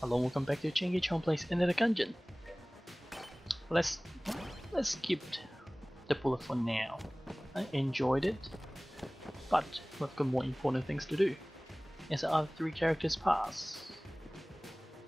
Hello, welcome back to Chinkie Chong Place Enter the Gungeon. Let's let's skip the bullet for now. I enjoyed it, but we've got more important things to do. As other three characters pass,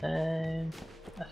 and I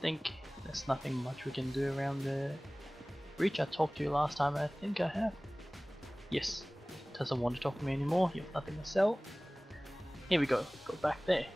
think there's nothing much we can do around the bridge. I talked to you last time. I think I have. Yes, doesn't want to talk to me anymore. You have nothing to sell. Here we go. Go back there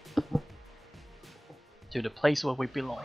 to the place where we belong.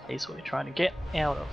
The place we're trying to get out of.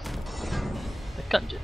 The dungeon.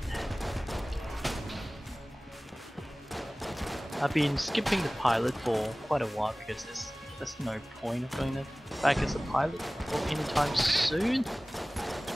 I've been skipping the pilot for quite a while because there's, there's no point of going back as a pilot anytime soon.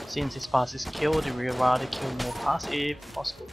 Since his pass is killed, we would rather kill more pass if possible.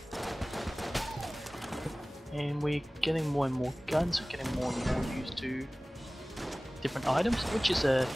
And we're getting more and more guns, we're getting more and more used to different items, which is a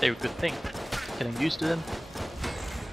very good thing. Getting used to them,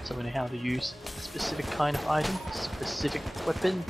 so we know how to use a specific kind of item, specific weapon.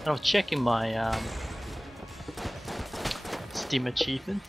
And I was checking my um, Steam achievement.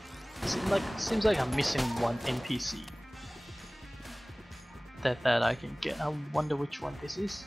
Seems like seems like I'm missing one NPC that that I can get. I wonder which one this is.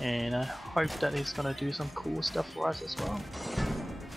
And I hope that it's gonna do some cool stuff for us as well.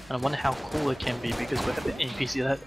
And I wonder how cool it can be because we have an NPC that,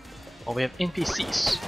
or we have NPCs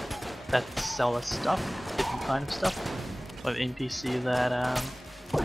that sell us stuff, different kind of stuff. We have NPC that um,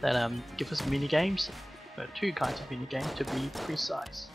that um give us mini games. Are two kinds of mini games to be precise.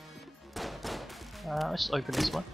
Uh, let's open this one.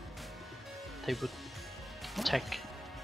Table tech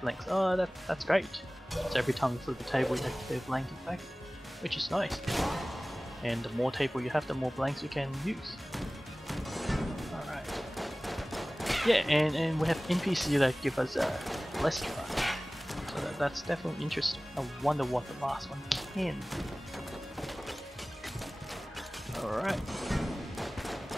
blanks. Oh, that that's great. So every time you flip the table, you activate a blank effect, which is nice. And the more table you have, the more blanks you can use. Alright. Yeah, and, and we have NPC that give us a uh, Lester. So that, that's definitely interesting. I wonder what the last one can. Alright.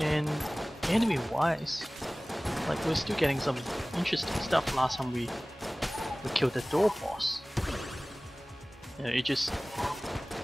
And enemy wise, like we're still getting some interesting stuff. Last time we we killed the door boss. You know, it just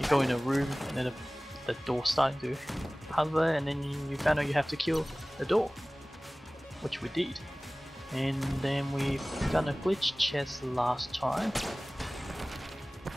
you go in a room and then the, door starting to hover and then you, you found out you have to kill the door. Which we did. And then we found a glitch chest last time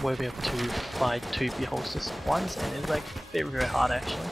where we have to fight two beholders at once and it's like very very hard actually.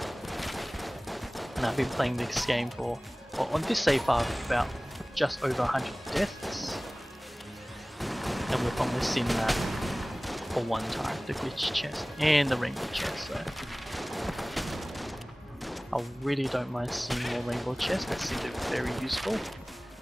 And I've been playing this game for, well, on this save file about just over 100 deaths. And we've only seen that for one time, the glitch chest and the rainbow chest. So I really don't mind seeing more rainbow chests, that seem to be very useful.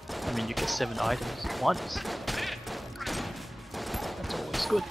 I mean you get 7 items at once. That's always good.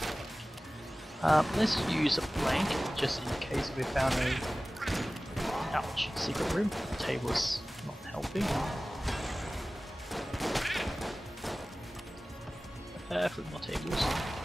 Um, let's use a blank just in case we found a ouch secret room. The table's not helping. Uh, flip more tables.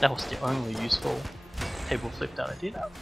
That was the only useful table flip that I did have.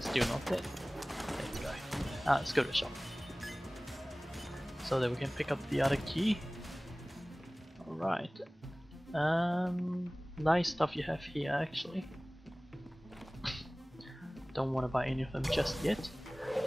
Still not dead. There we go. Ah, let's go to the shop. So that we can pick up the other key. Alright. Um, nice stuff you have here actually. Don't want to buy any of them just yet.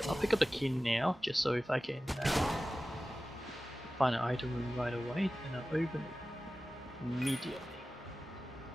I'll pick up the key now, just so if I can uh, find an item room right away, and I'll open it immediately.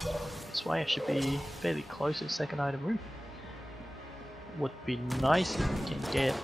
That's why I should be fairly close to the second item room. Would be nice if we can get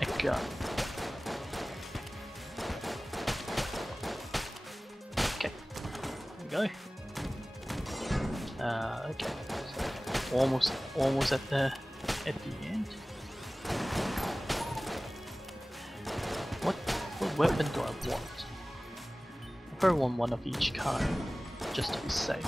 a gun. Okay, there we go. Uh, okay, so almost, almost at the at the end. What what weapon do I want? Probably want one of each kind, just to be safe.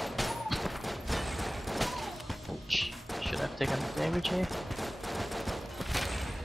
Ouch. Should I have taken the damage here.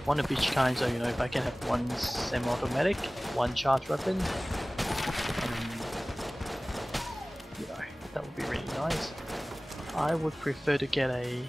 One of each kind, so you know if I can have one semi-automatic, one charge weapon, you know, that would be really nice. I would prefer to get a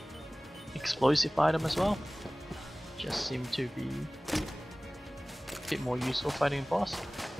explosive item as well. Just seem to be a bit more useful fighting a boss.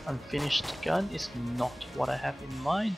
Unfinished gun is not what I have in mind.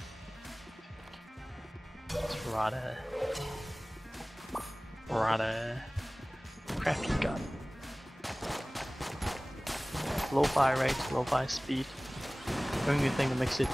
It's rather, rather crappy gun. Low fire rate, low fire speed. The only thing that makes it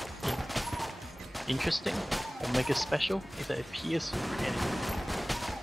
interesting or make it special is that it your enemy,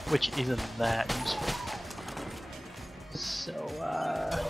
which isn't that useful. So, uh,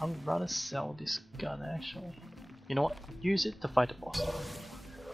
I would rather sell this gun actually. You know what? Use it to fight a boss.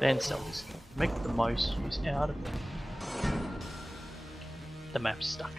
Then sell this gun. Make the most use out of it. The map's stuck.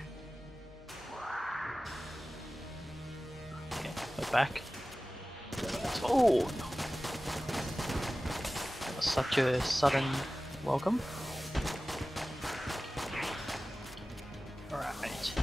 Okay, we're back. Oh such a sudden welcome. Alright.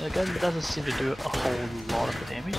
The gun doesn't seem to do a whole lot of damage.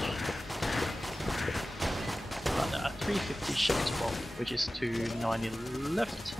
But uh, 350 shots well, which is 290 left.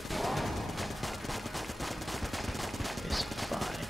Is fine.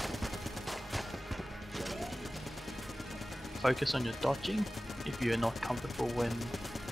Focus on your dodging if you're not comfortable when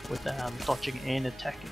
with um, dodging and attacking.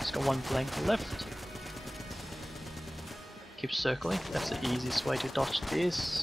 It's got one blank left. Keep circling, that's the easiest way to dodge this.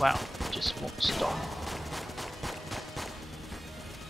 Wow, just won't stop.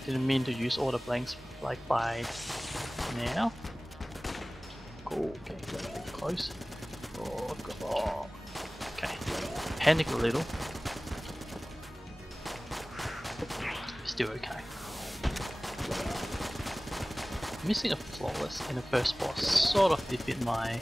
Didn't mean to use all the blanks like by now. Cool, okay, close. Oh, God. Okay, panic a little. Still okay. Missing a flawless in the first boss sort of defeat my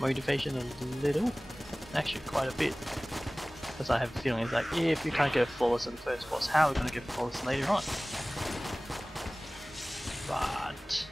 motivation a little. Actually, quite a bit. I have a feeling it's like, yeah, if you can't get flawless in the first boss, how are we going to get flawless later on? But...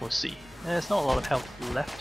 We'll see. There's not a lot of health left.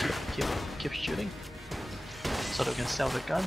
Keep, keep, keep shooting. So that we can sell the gun.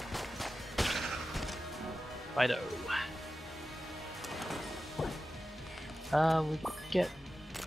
Righto. Uh, we get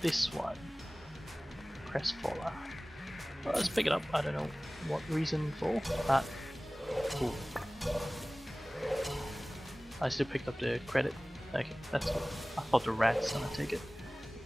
this one. Press Crestfaller. Let's pick it up. I don't know what reason for, that. cool. I still picked up the credit. Okay, that's what I thought the rat's gonna take it.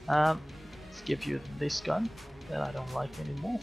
Um, let's give you this gun that I don't like anymore.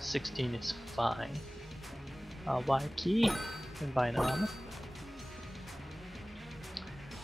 16 is fine. I'll buy a key and buy an armor.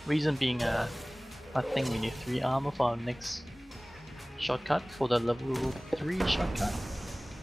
Reason being, uh, I think we need 3 armor for our next shortcut, for the level 3 shortcut.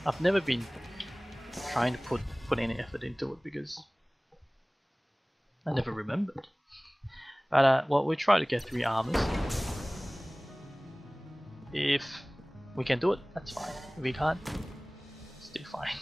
I've never been trying to put, put any effort into it because I never remembered. But uh, well, we try to get 3 armors. If we can do it, that's fine. If we can't, still fine.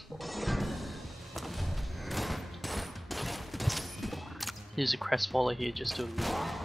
Here's a Crestfaller here just to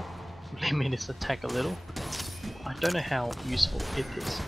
limit its attack a little. I don't know how useful it is.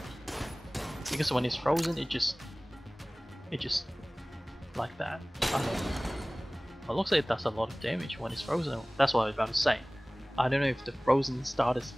Because when it's frozen it just it just like that. I don't know. It looks like it does a lot of damage when it's frozen. That's what I was about to say. I don't know if the frozen starters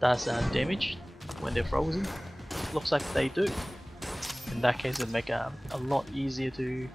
does uh, damage when they're frozen. Looks like they do. In that case it make um, a lot easier to,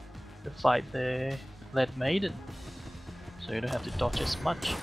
to fight the Lead Maiden so you don't have to dodge as much.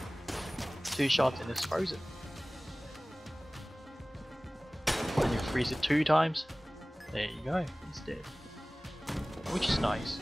Two shots and it's frozen. Freeze it two times, there you go, it's dead. Which is nice.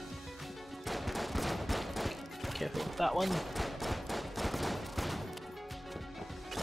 Careful with that one.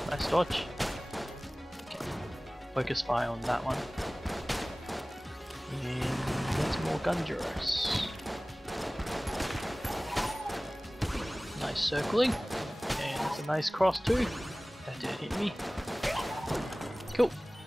Nice dodge. Okay. Focus fire on that one. And some more Gunjurers. Nice circling. And it's a nice cross too. That didn't hit me.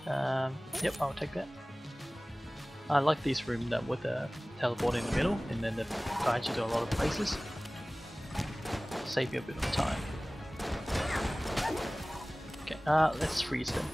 Um, yep, I'll take that. I like this room that with the teleport in the middle and then it guides you to a lot of places. Save you a bit of time. Okay, uh, let's freeze them.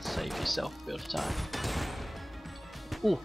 Save yourself a bit of time. Ooh,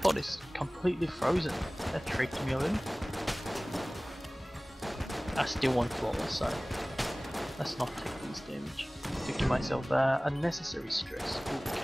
thought it's completely frozen. That tricked me a little. I still want flawless, so let's not take these damage to give myself uh, unnecessary stress. Okay.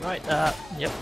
Right, uh, yep.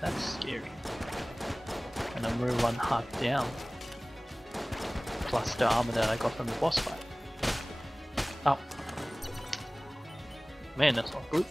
That's scary. And I'm gonna run hard down. Plus the armor that I got from the boss fight. Oh. Man, that's not good.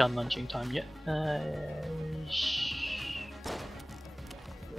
Gun munching time yet. Uh,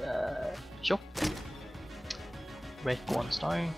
uh, sure. Red Guon stone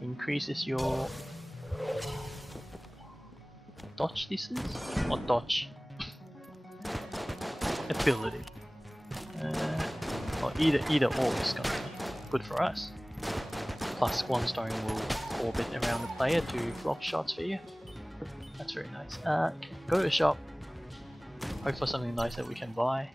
increases your dodge distance or dodge ability. Uh, or either either or is gonna be good for us. Plus Guon stone will orbit around the player to block shots for you. That's very nice. Uh, go to the shop. Hope for something nice that we can buy.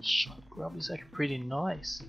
Shot grub is actually pretty nice.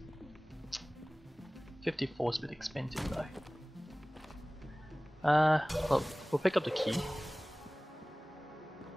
54 is a bit expensive though. Uh, well, we'll pick up the key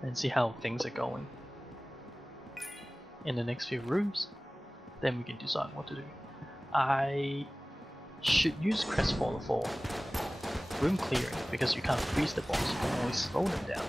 and see how things are going in the next few rooms. Then we can decide what to do. I should use Crestfaller for room clearing because you can't freeze the boss, you can only slow them down.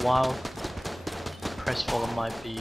While Crestfaller might be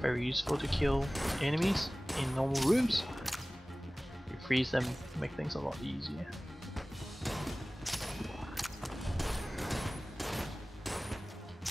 very useful to kill enemies in normal rooms, you freeze them, make things a lot easier.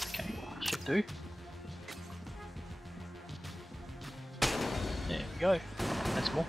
Okay, should do. There we go. That's more.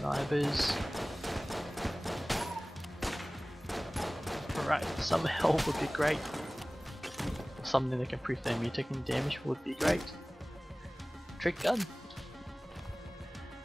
Snipers. Alright, some help would be great. Something that can prevent me taking damage would be great. Trick gun.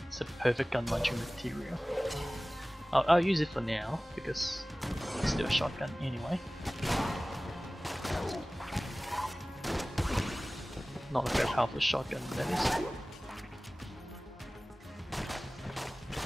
It's a perfect gun launching material. I'll, I'll use it for now because it's still a shotgun anyway. Not a very powerful shotgun that is.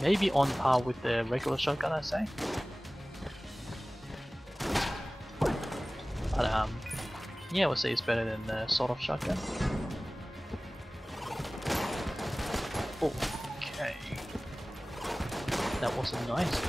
Maybe on par with the regular shotgun I say. But um, yeah, we'll say it's better than the sort of shotgun. Okay, That wasn't nice.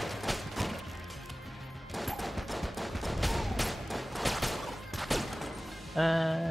Uh,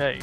Okay.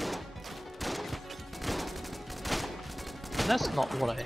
That's not what I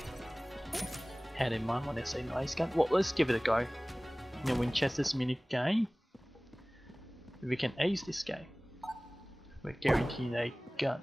had in mind when I say nice gun. Well, let's give it a go. You know, Winchester's mini game If we can ace this game. we're guaranteed a gun.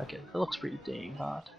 Okay, that looks pretty dang hard.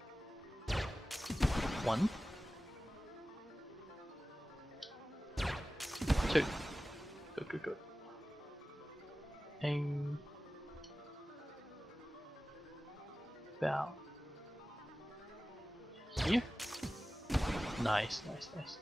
One. Two. Good, good, good. Aim. About here. Nice, nice, nice.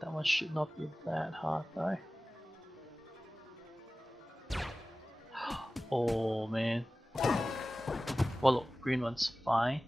That one should not be that hard though. Oh man. Well look, green one's fine.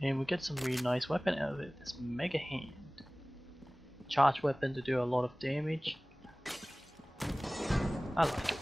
And we get some really nice weapon out of it. This Mega Hand. Charge weapon to do a lot of damage. I like it.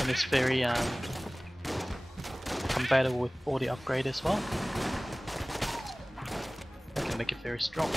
And it's very um, compatible with all the upgrade as well. That can make it very strong.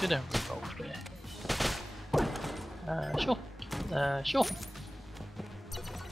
should have revolved there. Uh, sure. Uh, sure.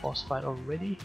Boss fight already.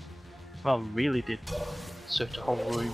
Well, really did search the whole room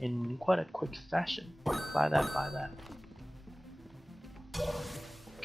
in quite a quick fashion. Buy that, buy that.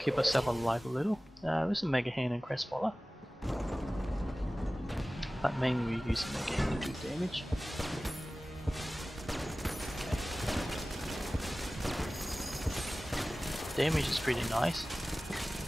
Keep ourselves alive a little. Uh, there's a Mega Hand and Crestfaller. But mainly we use Mega Hand to do damage. damage is pretty nice.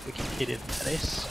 We can hit it with this.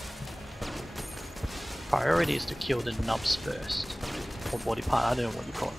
Priority is to kill the nubs first. Or body part, I don't know what you call it.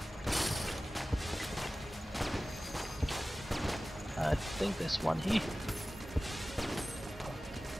I think there's one here.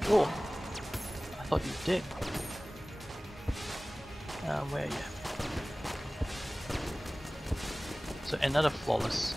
Oh, I thought you did. Uh, where are you? So another flawless.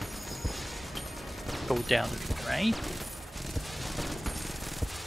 Go down the drain.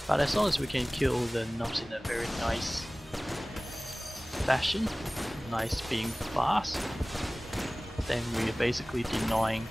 But as long as we can kill the knobs in a very nice fashion, nice being fast, then we are basically denying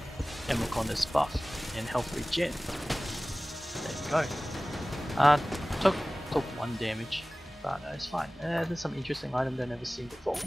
Ammoconda's buff and health regen. There you go. Uh, took, one damage, but uh, it's fine. Uh, there's some interesting item that I've never seen before.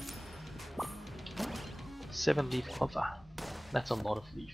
Seven leaf clover. That's a lot of leaf.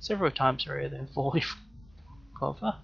Several times rarer than four leaf clover.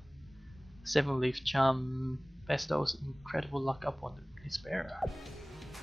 Seven leaf charm bestows incredible luck upon its bearer.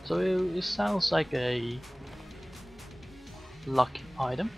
So it, it sounds like a luck item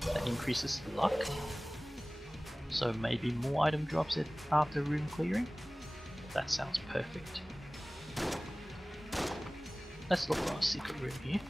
that increases luck. So maybe more item drops it after room clearing. That sounds perfect. Let's look for our secret room here.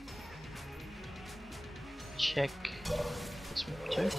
Check this room too.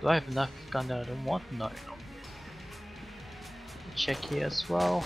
Do I have enough gun that I don't want? No. Check here as well.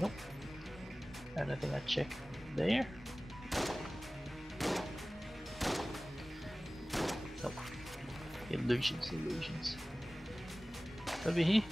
Nope. Anything I check there? Nope. Illusions, illusions. Over here?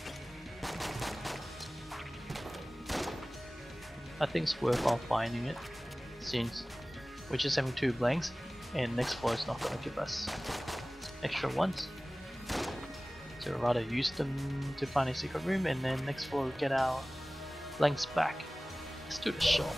I think it's worthwhile finding it, since we're just having two blanks, and next floor is not gonna give us extra ones. So we'd rather use them to find a secret room, and then next floor will get our blanks back. Let's do the shot.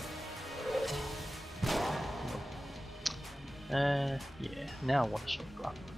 Uh, yeah, now I want a shotgun. I've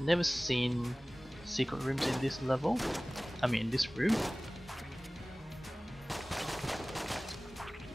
never seen secret rooms in this level. I mean, in this room.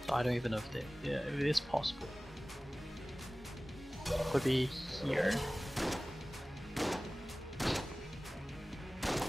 So I don't even know if they, yeah, if it is possible. Could be here.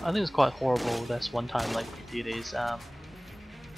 I think it's quite horrible. That's one time like we did is um,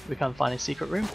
we can't find a secret room,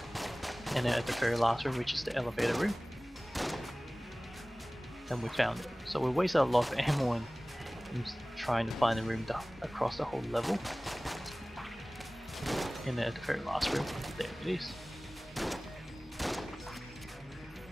and then at the very last room, which is the elevator room, then we found it. So we wasted a lot of ammo in, in trying to find a room across the whole level. And then at the very last room, there it is.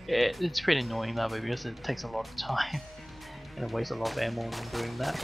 It, it's pretty annoying that way because it takes a lot of time and it wastes a lot of ammo in doing that.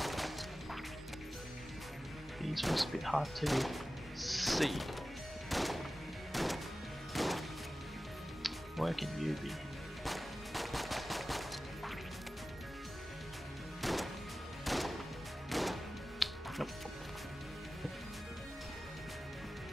These ones a bit hard to see. Where can you be?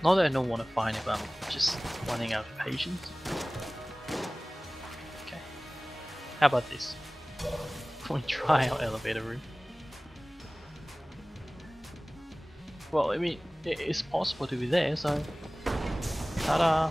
Not that I don't want to find it, but I'm just running out of patience. Okay. How about this? Can we try our elevator room? Well, I mean, it's possible to be there, so... Ta-da!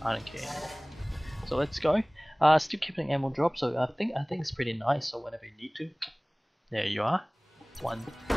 I don't care So let's go. Uh, still keeping ammo drop, so I think I think it's pretty nice. So whenever you need to, there you are. One.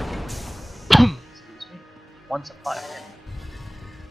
excuse me. One supply of ammo.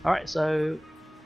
All right, so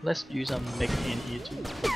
let's use a um, Mega Hand here to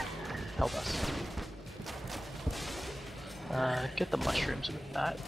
help us. Uh, get the mushrooms with that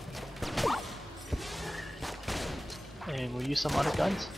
and we'll use some other guns.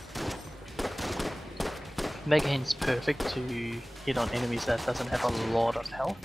Mega Hand's perfect to hit on enemies that doesn't have a lot of health,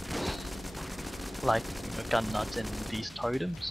like know, gun nuts and these totems.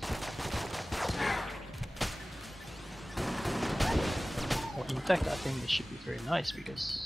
Well, in fact, I think this should be very nice because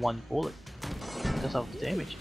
one bullet does have damage.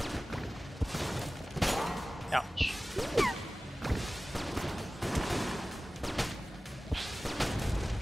Ouch.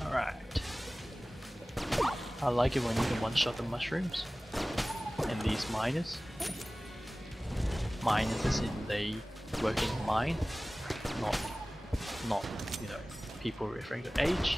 Alright. I like it when you can one-shot the mushrooms. And these miners. Miners is in the working mine, not, not, you know, people referring to age.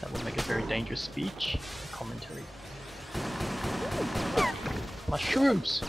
That would make a very dangerous speech, commentary. Mushrooms!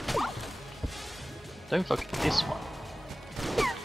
Don't forget this one.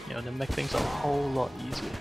You know, they make things a whole lot easier.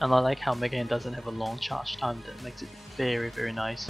And I like how Mega Hand doesn't have a long charge time that makes it very very nice.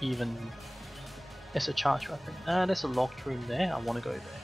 Even It's a charge weapon. Uh, there's a locked room there. I want to go there.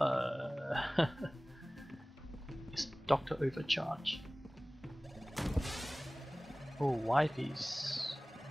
Uh, it's Doctor Overcharge. Oh, wifeys.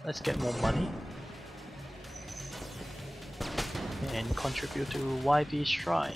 Let's get more money. And contribute to Wifey Shrine.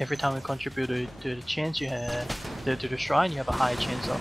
Every time you contribute to, the chance you have to, the shrine, you have a higher chance of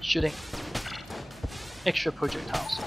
shooting extra projectiles.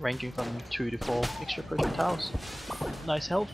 Ranging from 2 to 4 extra projectiles. Nice health.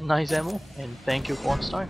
Nice ammo, and thank you Cornstone.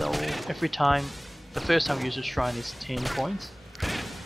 So every time, the first time you use a shrine is 10 coins,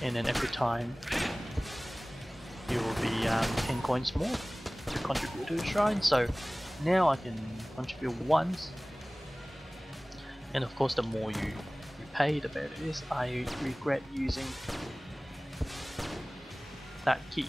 and then every time you will be um, 10 coins more to contribute to the shrine. So now I can contribute once, and of course the more you, you pay, the better it is. I regret using that key.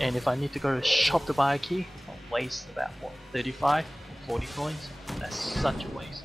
And if I need to go to shop to buy a key, I'll waste about what 35 or 40 coins. That's such a waste.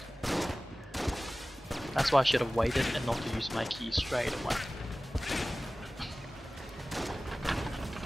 That's why I should have waited and not to use my key straight away.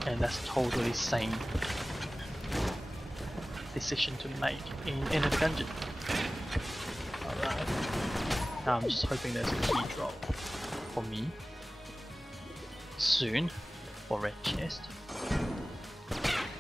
And that's totally sane decision to make in Enter the Gungeon. Alright. Now I'm just hoping there's a key drop for me. Soon. For red chest.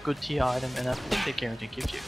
Good tier item and I think they're guaranteed to give you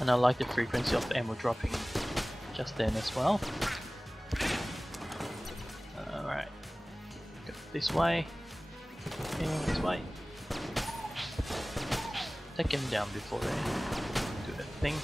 And I like the frequency of the ammo dropping just then as well. Alright. Go this way. And this way. Take him down before they do that thing.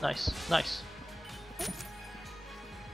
Nice, nice.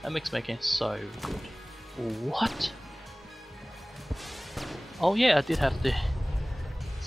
That makes making so good. What? Oh yeah, I did have the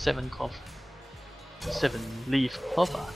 seven cloth, seven leaf clover.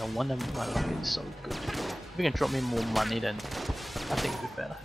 No wonder my luck is so good. If you can drop me more money, then I think it'd be better.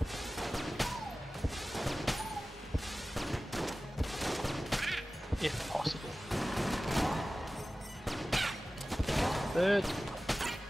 If possible. Third.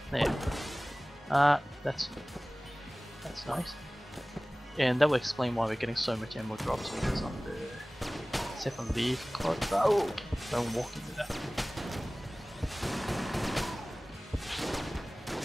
There. Ah, uh, that's that's nice. And that will explain why we're getting so much ammo drops because of the seven leaf card. Oh, don't walk into that.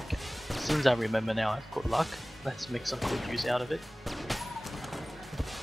Okay. Since I remember now I've got luck, let's make some good use out of it.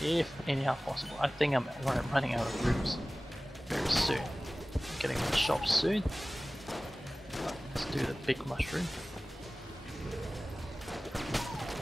If anyhow possible. I think I'm running out of rooms very soon. I'm getting my shop soon. Let's do the big mushroom.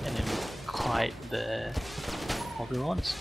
And then kite the Oberon's.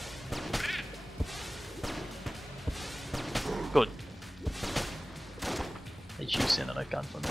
Good. They choose another gun for me.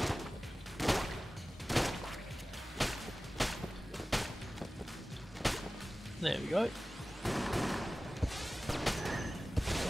There we go.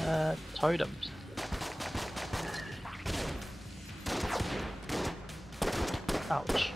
Uh, totems. Ouch.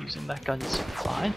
Using that gun is fine.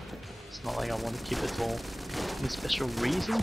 It's not like I want to keep it for any special reason.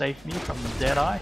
Save me from Deadeye.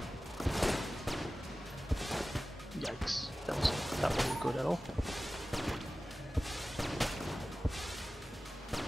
Yikes. That was that wasn't good at all.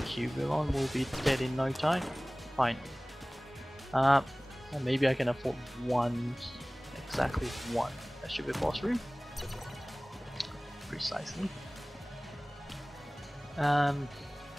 Cubulon will be dead in no time. Fine. Uh, maybe I can afford one, exactly one. That should be boss room. Precisely. Um,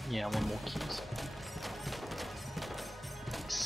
yeah, one more keys.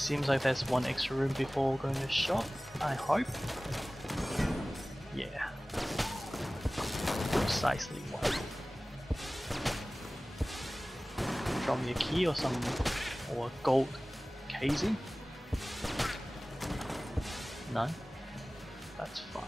Seems like there's one extra room before going to shop. I hope. Yeah. Precisely one. Drop me a key or some or gold casing. None. That's fine.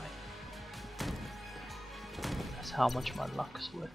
That's how much my luck is worth.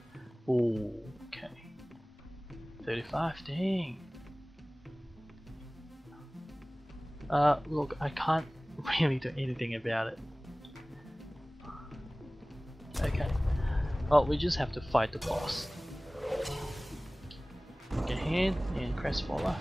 Okay. 35, dang. Uh, look, I can't really do anything about it. Okay. Well, we just have to fight the boss. Get hand and Crestfaller.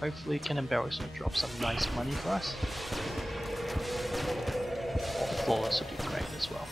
Hopefully Cannon Barrels will drop some nice money for us. Or Flawless would be great as well.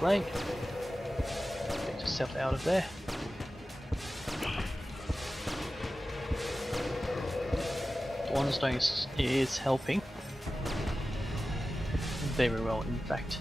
Blank. Get yourself out of there. Dawnstone is, is helping. Very well, in fact.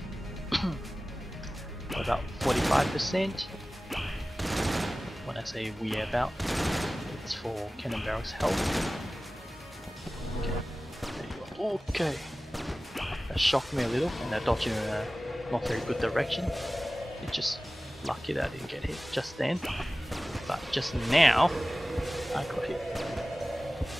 about 45%. When I say we are about, it's for Cannon Barrel's health. Okay, okay. That shocked me a little, and that dodged in a not very good direction. It's just lucky that I didn't get hit just then. But just now, I got hit.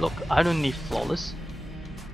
Look, I don't need flawless.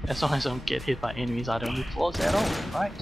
As long as I don't get hit by enemies, I don't need flaws at all, right?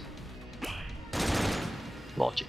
Logic.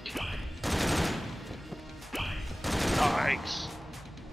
Nice!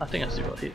I think I still got hit.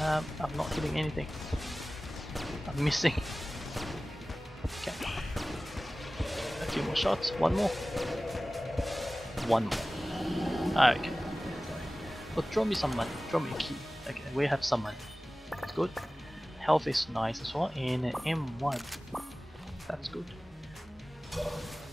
Um, I'm not hitting anything. I'm missing. Okay. A few more shots. One more. One more. Okay. Well, throw me some money. Throw me a key. Okay, we have some money. That's good. Health is nice as well. And M1. That's good.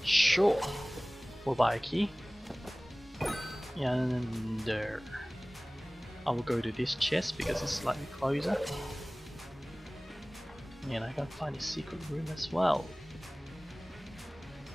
Sure. We'll buy a key. And uh, I will go to this chest because it's slightly closer. And I can find a secret room as well.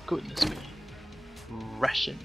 Goodness me. Ration.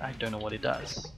I don't know what it does.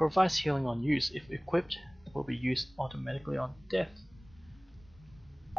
Provides healing on use. If equipped, will be used automatically on death.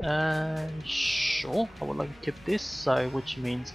Uh, sure, I would like to keep this, so which means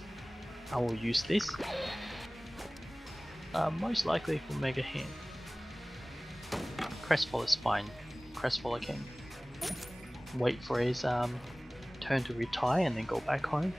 I will use this. Uh, most likely for Mega Hand. Crestfall is fine. Crestfall can wait for his um, turn to retire and then go back home.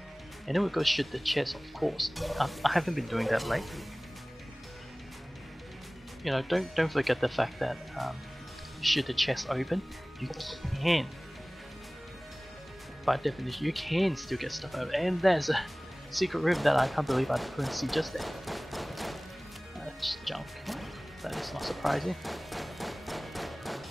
And then we go shoot the chest, of course. I, I haven't been doing that lately. You know, don't don't forget the fact that um, shoot the chest open, you can by definition, you can still get stuff out. And there's a secret room that I can't believe I couldn't see just there. That's junk. That is not surprising.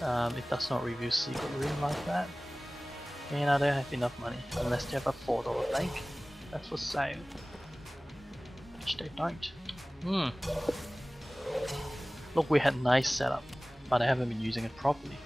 Um, it does not review secret room like that. And I don't have enough money, unless they have a $4 bank. That's for sale. Which they don't. Hmm. Look, we had nice setup, but I haven't been using it properly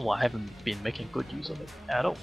well, I haven't been making good use of it at all.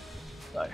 So,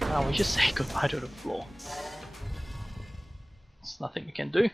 now we just say goodbye to the floor. There's nothing we can do.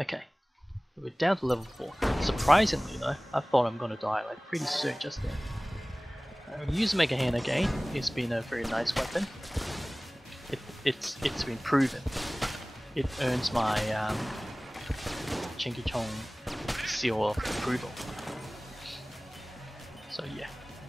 Okay, we're down to level 4. Surprisingly though, I thought I'm gonna die like pretty soon just then. Uh, use Mega Hand again, it's been a very nice weapon. It, it's It's been proven. It earns my um, Chinkie Chong seal of approval. So yeah,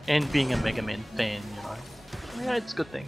and being a Mega Man fan, you know, yeah, it's a good thing.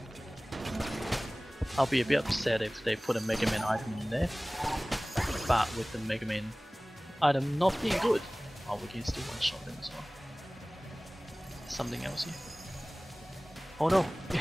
I'll be a bit upset if they put a Mega Man item in there, but with the Mega Man item not being good, oh, we can still one shot them as well. Something else here. Oh no!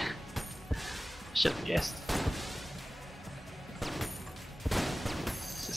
Should have guessed.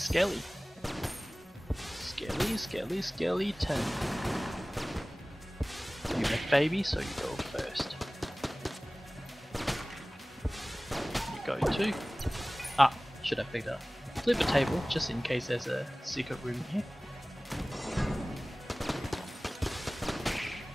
Skelly. Skelly, Skelly, Skeleton. You make baby, so you go first. You go to... Ah, should have picked up. Flip a table, just in case there's a secret room here.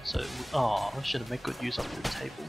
So, oh, I should have made good use of the table.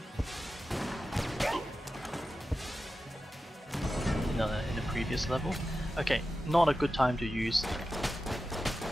In, a, in the previous level. Okay, not a good time to use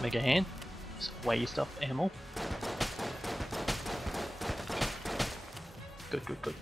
Mega Hand. It's waste of ammo. Good, good, good.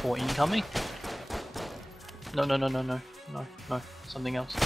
Four incoming. No, no, no, no, no, no, no. Something else.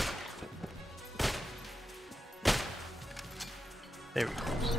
Very close.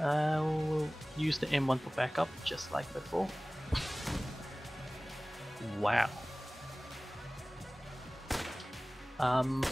Uh, we'll use the M1 for backup, just like before. Wow. Um,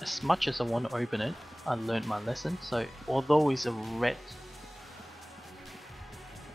as much as I want to open it, I learned my lesson. So although it's a red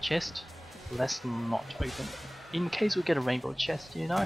chest, let's not open it. In case we get a rainbow chest, you know?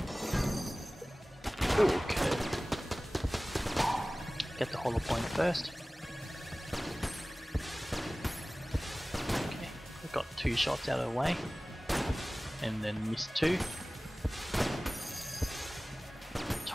Okay. Get the hollow point first. Okay, we got two shots out of the way. And then missed two.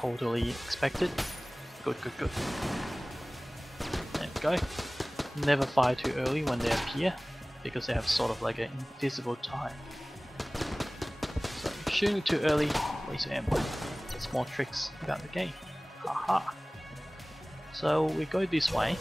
Totally expected. Good, good, good. There we go. Never fire too early when they appear because they have sort of like an invisible time. So shooting too early, waste ammo. Small tricks about the game. Haha. So we go this way,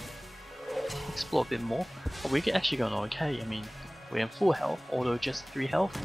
explore a bit more. Oh, we can actually go okay. I mean, we're in full health, although just 3 health,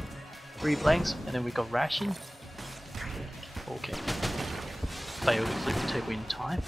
3 blanks, and then we got ration. Failed to flip the table in time.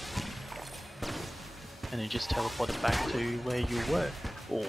And then just teleported back to where you were. Oh,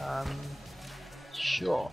Um, sure.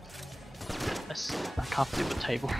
I can't flip the table.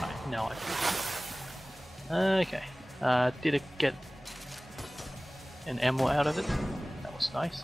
right, now I Okay. Uh, did it get an ammo out of it? That was nice.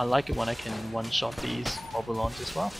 I like it when I can one-shot these Mobilons as well.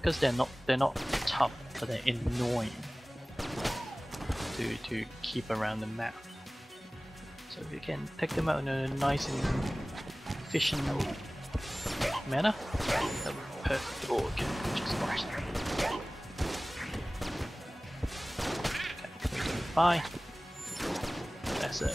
Because they're not they're not tough, but they're annoying to, to keep around the map. So you can take them out in a nice and efficient manner, that would be perfect. Just nice. Okay, doing. That's a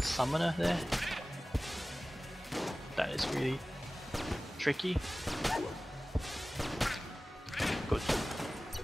summoner there. That is really tricky. Good.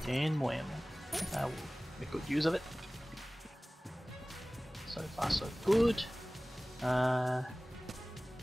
And more ammo. Uh, make good use of it. So far so good. Uh,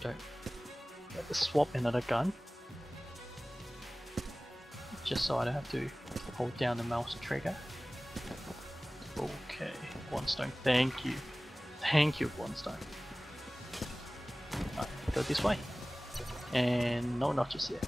don't let us swap another gun. Just so I don't have to hold down the mouse trigger. Okay, Guon stone. Thank you. Thank you, Guon stone. Go this way. And no, not just yet.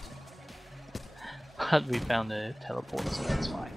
But we found the teleport, so that's fine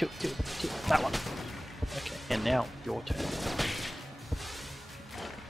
kill, kill, kill that one. Okay, and now your turn.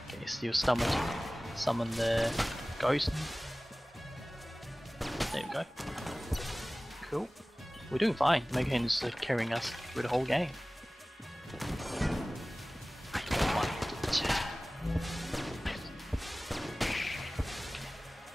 Okay, still summon, summon the ghost. There we go. Cool. We're doing fine. Megahand's uh, carrying us through the whole game.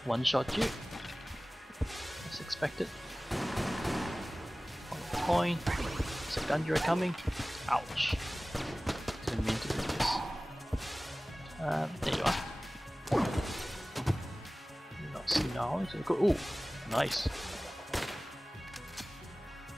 One shot you. As expected. One coin. Gundra coming. Ouch. Didn't mean to do this. Um, there you are. Not now. Ooh, nice.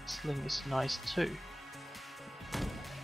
Sling is nice too.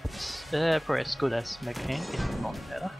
It's uh, probably as good as Megahand, if not better.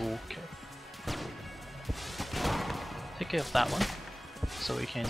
Okay. Care of that one, so we can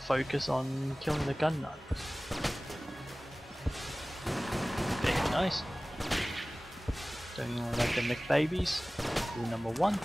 focus on killing the gun nuts. Very nice. Doing like the McBabies. Rule number one.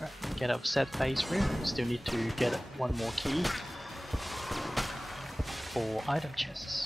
Right, get upset face room. Still need to get one more key for item chests.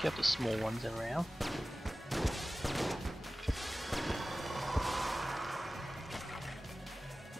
Care the small ones around.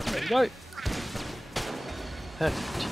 There we go. Perfect.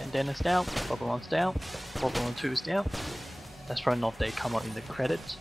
And Bandana's down, Blobulon's down, Bobolon 2 is down. That's probably not they come out in the credits.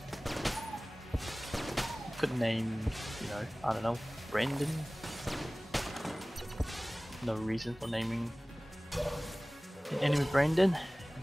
Could name, you know, I don't know, Brendan. No reason for naming enemy Brendan.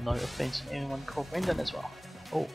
No offense to anyone called Brendan as well. Oh,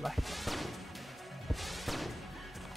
black?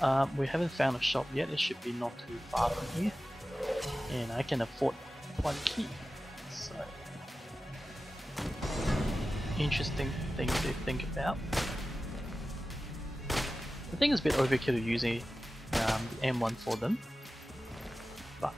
Um, we haven't found a shop yet, it should be not too far from here. And I can afford one key. So interesting thing to think about. I think it's a bit overkill using um, the M1 for them. But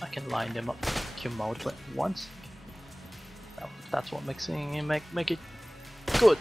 I can line them up, multiple at once. That's what makes it make make it good.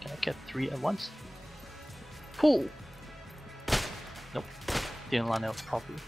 Can I get three at once? Pull. Nope, didn't line up properly.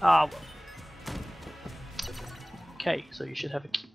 Ah well. Okay, so you should have a key.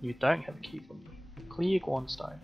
You don't have a key for me. Clear Guon stone.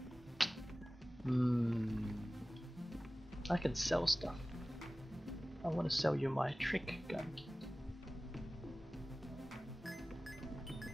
Hmm. I can sell stuff. I want to sell you my trick gun.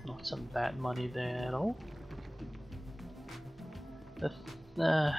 Not some bad money there at all. The, th uh,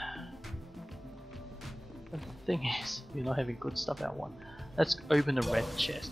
the thing is, you're not having good stuff at one. Let's open the red chest.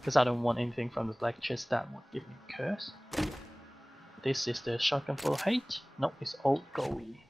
Because I don't want anything from the black chest that would give me a curse. This is the shotgun full of hate. No, it's Old Goldie.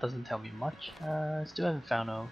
Doesn't tell me much. Uh, still haven't found a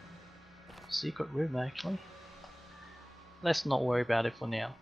secret room actually. Let's not worry about it for now.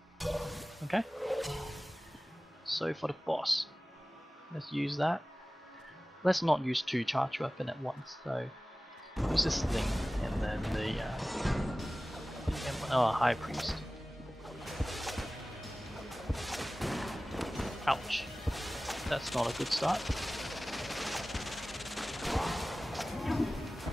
Okay? So for the boss, let's use that. Let's not use two charge weapon at once, so use this thing and then the, uh, oh, High Priest. Ouch. That's not a good start.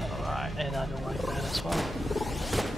Alright, and I don't like that as well.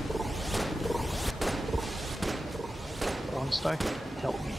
Help me.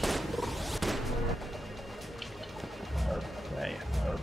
Okay. Uh,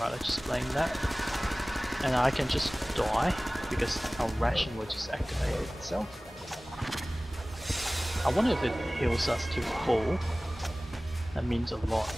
right, let's just blame that. And I can just die because our ration will just activate itself. I wonder if it heals us to full. That means a lot.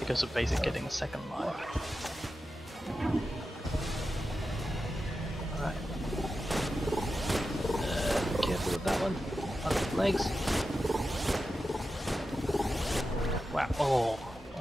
Because of basic getting a second life.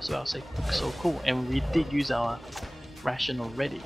To say, so cool. And we did use our ration already.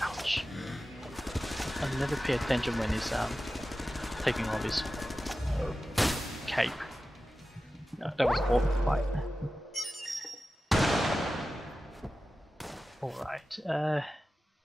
Ouch. I never pay attention when he's um, taking off his cape. No, that was all the fight. Alright, uh,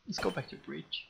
let's go back to bridge.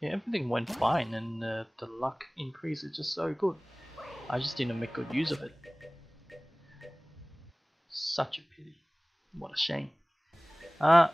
Yeah, everything went fine and uh, the luck increase is just so good. I just didn't make good use of it. Such a pity. What a shame. Uh,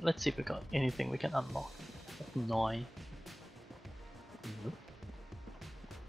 let's see if we got anything we can unlock. Nine. Nope.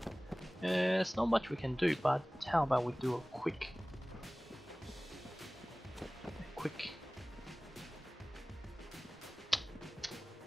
Uh, there's not much we can do, but how about we do a quick, a quick,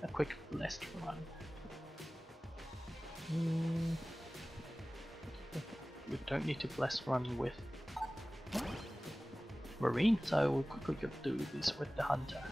a quick blessed run. Mm. We don't need to bless run with Marine, so we'll quickly do this with the Hunter.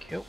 Kill.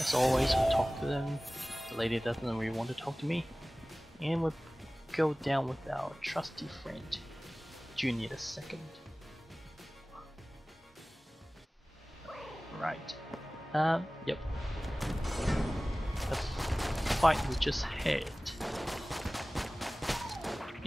As always, we talk to them. The lady doesn't really want to talk to me. And we go down with our trusty friend, Junior the Second. Right. Um, yep. The fight we just had.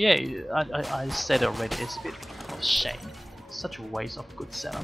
Yeah, I, I, I said already, it's a bit of a shame. Such a waste of good setup.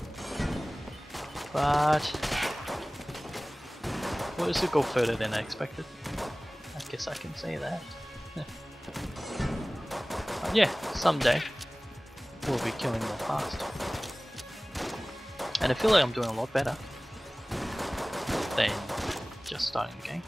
But well, this will go further than I expected. I guess I can say that. yeah, someday we'll be killing more fast. And I feel like I'm doing a lot better than just starting the game.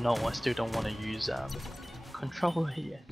No, I still don't want to use um, controller yet.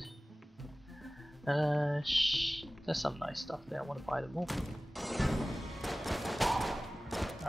Uh, there's some nice stuff there, I want to buy them all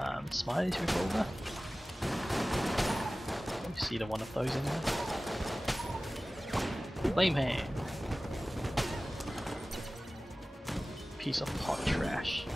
um, Smiley's revolver. You see the one of those in there. Flame hand. Piece of hot trash.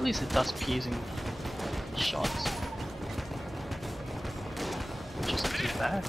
At least it does piercing shots. Which isn't too bad.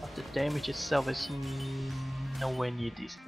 But the damage itself is nowhere near decent.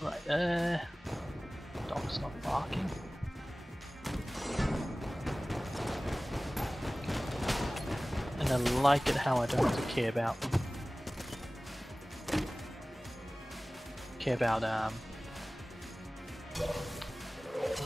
Right, uh... Dog's not barking. And I like it how I don't have to care about them. Care about um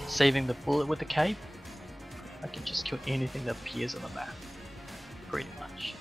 saving the bullet with the cape. I can just kill anything that appears on the map. Pretty much.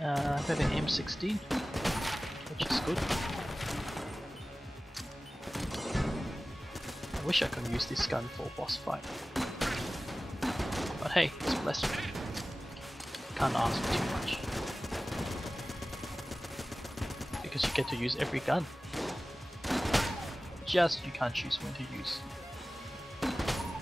Uh, I have an M16, which is good. I wish I could use this gun for a boss fight. But hey, it's blessed. can't ask for too much. Because you get to use every gun. Just you can't choose when to use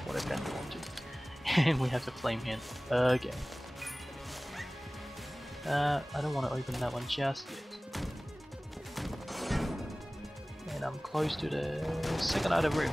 whatever you want to. and we have the flame hand again. Uh, I don't want to open that one just yet. And I'm close to the second outer room.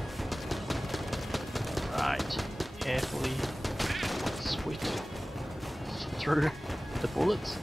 Right, carefully switch through the bullets.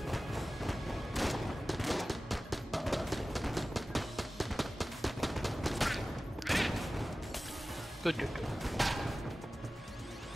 Good, good, good.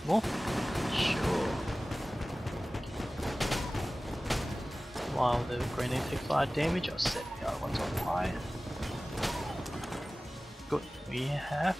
More? Sure. While the grenade takes fire damage, I'll set the other ones on fire. Good, we have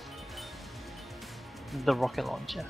the rocket launcher.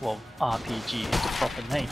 Well, RPG is the proper name.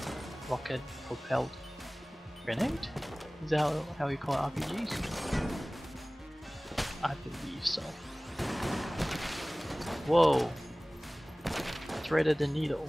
Rocket propelled grenade? Is that how, you call it RPGs? I believe so. Whoa! Threaded the needle.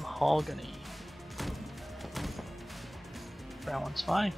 Mahogany. Brown one's fine.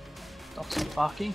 Barking.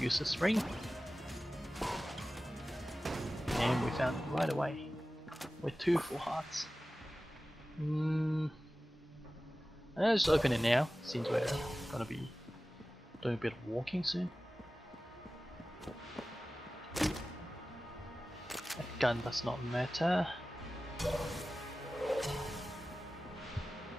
Use the spring. And we found it right away. With two full hearts. Hmm. Let's just open it now, since we're gonna be doing a bit of walking soon. A gun does not matter.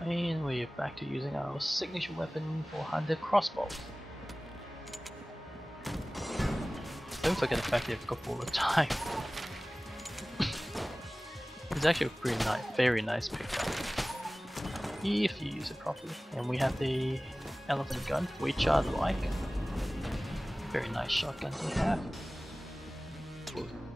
And we're back to using our signature weapon for Hunter Crossbow. Don't forget the fact you've got the time. it's actually a pretty nice, very nice pickup. If you use it properly. And we have the elephant gun, which I like. Very nice shotgun to have.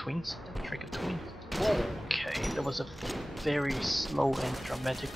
Twins, trigger twins. Okay, that was a very slow and dramatic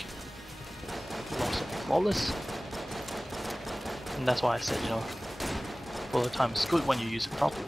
loss of flawless. And that's why I said, you know, bullet time is good when you use it properly.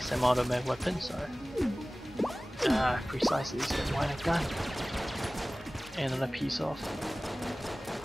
Semi-automatic weapon, so ah, precisely is the line of gun. And then a piece of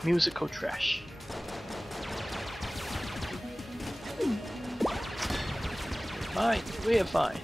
musical trash. Fine, we're fine.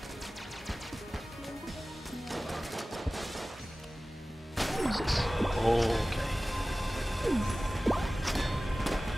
What's this? okay.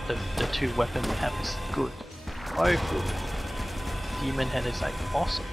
The, the two weapon we have is good. Both good. Demon head is like awesome.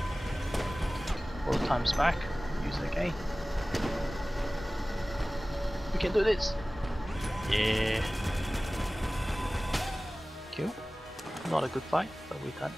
Four times back, use it again. We can do this! Yeah. Kill. Not a good fight, but we done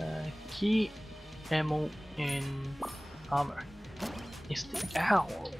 uh, key, ammo, and armor. It's the owl.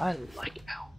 I like owl.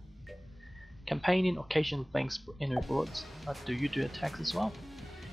Companion occasionally banks enemy bullets, but do you do attacks as well?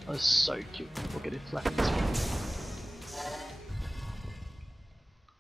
Oh, that's so cute. Look at it flapping its wings.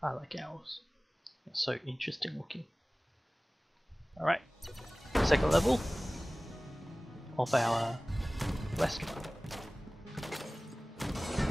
I like owls. They're so interesting looking. Alright, second level of our west one.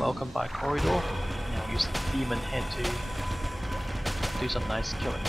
Welcome by corridor. Now use the demon head to do some nice killing.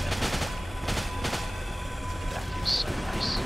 That feels so nice.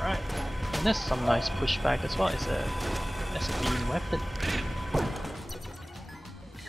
Alright. And there's some nice pushback as well. It's a it's a beam weapon.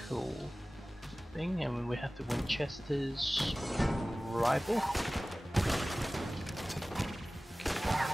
Cool thing, and we have the Winchester's rifle.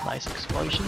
Nice explosion.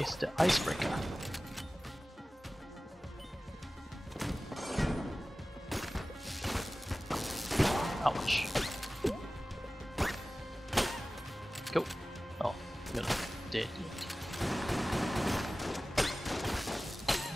Is the icebreaker. Ouch. Go. Oh, you're not dead.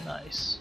Nice.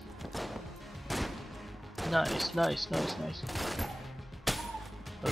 Nice, nice, nice, nice.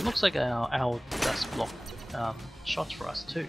Looks like our owl does block um, shots for us too.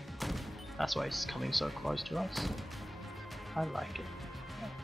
That's why it's coming so close to us. I like it.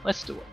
Let's do it.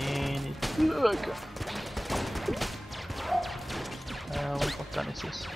And it's ugh. Uh, what gun is this?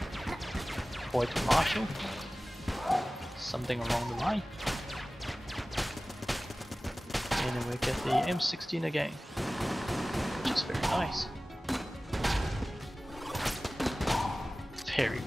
Void Marshal? Something along the line. And then we get the M16 again, is very nice. Very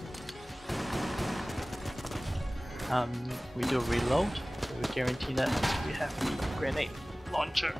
um, we do a reload, so we guarantee that we have the grenade launcher.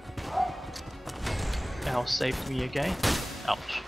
Now saved me again. Ouch.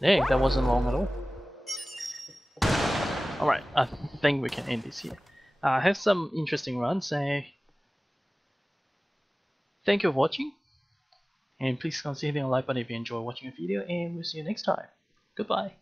Dang, that wasn't long at all. Alright, I think we can end this here. Uh, I have some interesting runs. Uh, thank you for watching. And please consider hitting a like button if you enjoy watching the video and we'll see you next time. Goodbye.